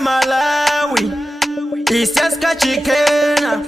Malawi Isiaska Chikena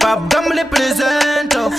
Pap Gamle presento.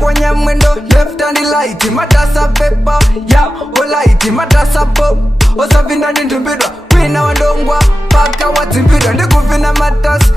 Kwenye mwendo left and light. Matasa pepa ya olaiti matasa pop. Osavinda ndindimbidwa wina wadongwa paka wadzimbidwa ndikuvina matasi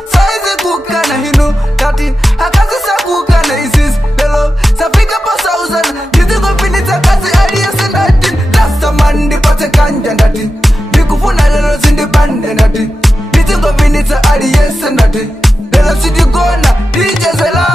ndo vinitsa aliyense ndati ndela sitigona ndijezela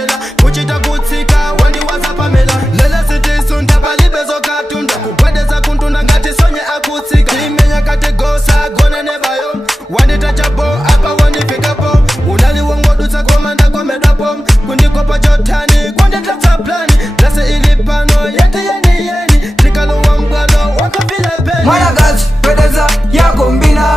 angela kuchita kutsika wandiwaza pamela. Lele sitisunta palibe zokatunda kugwedeza kuntunda ngati sonye akutsika. Imenya kati gosa gona nebayo wanditachapo apa wandifikapo unaliwongodutsa komanda komedwapo kundikopa chotani kwanditatsa plani. Lase ili pano yete yeni yeni. Tikalowa mbwalo wakavile peni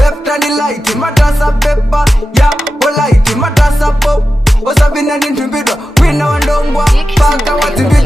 left and the light in my dress up paper. Yeah, oh light in my dress up up. Oh, Sabina, Nintu Bido, we know and don't walk back. I want to be